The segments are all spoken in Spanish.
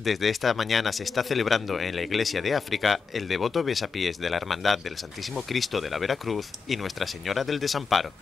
desde esta mañana se está celebrando en la iglesia de África el devoto besapiés de la Hermandad del Santísimo Cristo de la Veracruz y Nuestra Señora del Desamparo.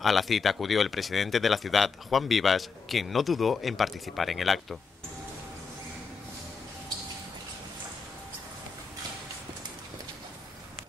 A la cita acudió el presidente de la ciudad, Juan Vivas, quien no dudó en participar en el acto.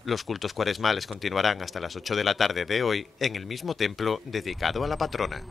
Los cultos cuaresmales continuarán hasta las 8 de la tarde de hoy en el mismo templo dedicado a la patrona.